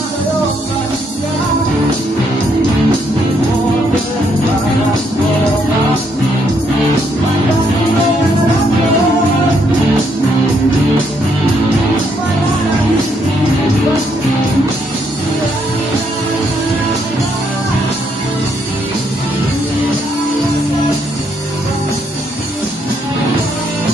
Dios.